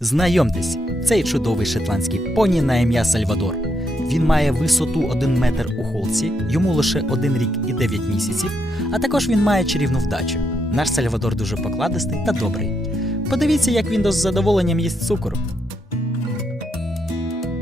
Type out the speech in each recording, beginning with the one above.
Знайомтесь, цей чудовий шотландський поні на ім'я Сальвадор. Він має висоту 1 метр у холці, йому лише 1 рік і 9 місяців, а також він має чарівну вдачу. Наш Сальвадор дуже покладистий та добрий. Подивіться, як він з задоволенням їсть цукор.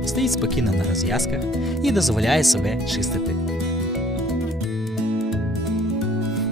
Стоїть спокійно на розв'язках і дозволяє себе чистити.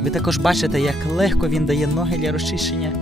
Ви також бачите, як легко він дає ноги для розчищення.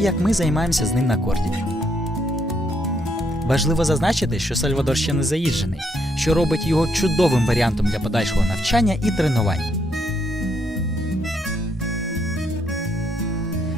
І як ми займаємося з ним на корді. Важливо зазначити, що Сальвадор ще не заїжджений, що робить його чудовим варіантом для подальшого навчання і тренувань.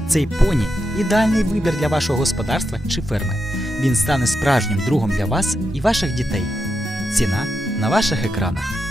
Цей поні ідеальний вибір для вашого господарства чи ферми. Він стане справжнім другом для вас і ваших дітей. Ціна на ваших екранах.